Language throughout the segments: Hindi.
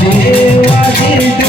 દેવાજી તું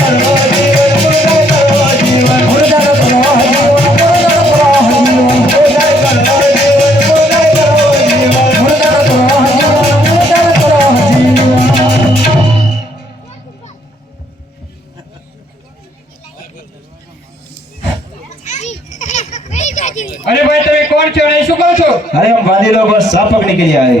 सांप पकड़ने के लिए आए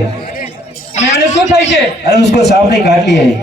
અને આને શું થાય છે अरे उसको सांप ने काट लिया है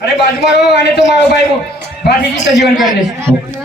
અરે બાજુમાં રહો અને તું મારો ભાઈ ભાતીજી તો જીવન કરી લેશે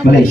भले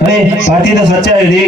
अरे बाती तो सच्चा है रे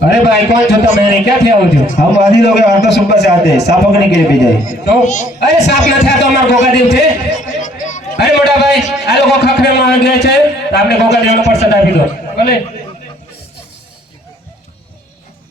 अरे भाई कौन छो तो मैंने क्या किया हो हम वादी लोग हर तो सुबह से आते हैं सांप पकड़ने के लिए भी जाए तो अरे सांप न था तो हम गोगा देव थे अरे मोटा भाई आ लोग खख मार गए थे तो आपने गोगा देव का प्रसाद भी लो बोले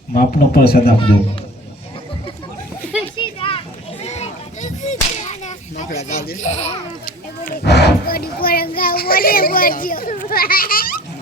बाप नो प्रसाद आप दो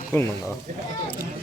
कौन मंगा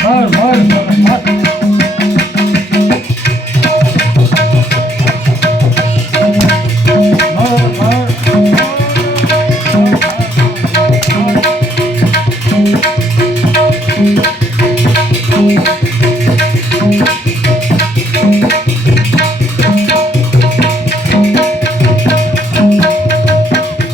Hard, hard, hard.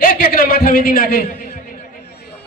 એક એકના માથા વેધી નાખે.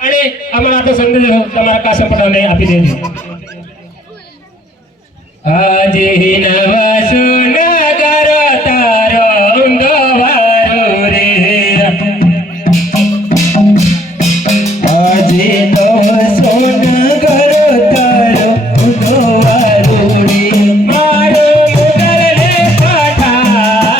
અને અમારા તો સંદેશો તમારા કાસમ પટાને આપી દેજો આજે નવા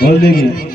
Öldü gibi.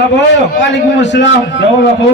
बाबू। वालेकुम अस्सलाम। क्या हुआ बाबू।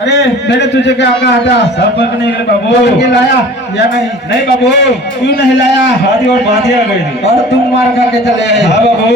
अरे मैंने तुझे क्या कहा था। सब पकड़ने के लिए बाबू लाया या नहीं? नहीं बाबू। क्यों नहीं लाया हाथी और गई थी। और तुम मार खा के चले आए। हाँ बाबू।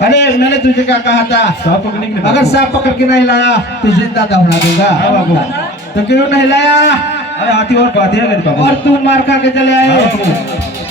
अरे मैंने तुझे क्या कहा था। सांप पकड़ने के अगर सांप पकड़ के नहीं लाया तो ज़िंदा दफना दूँगा। हाँ बाबू। तो क्यों नहीं लाया अरे हाथी और बांधी आ गई बाबू। और तुम मार खा के चले आए।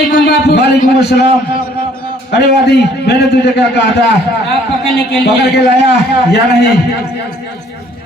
वालेकुम अस्सलाम। अरे वादी मैंने तुझे क्या कहा था? पकड़ने के पकड़ के लाया या नहीं?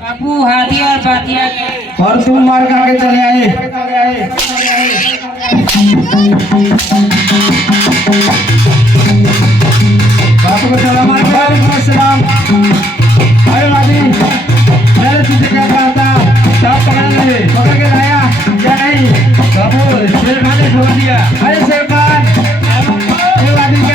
बापू हाथी और बातिया और तुम मार खा के चले आए।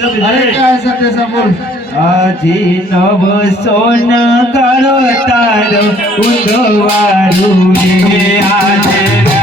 અરે કાય તૈસા બોલ આજી નવ સોના કરો તારો ઉંધો વારું રે આજે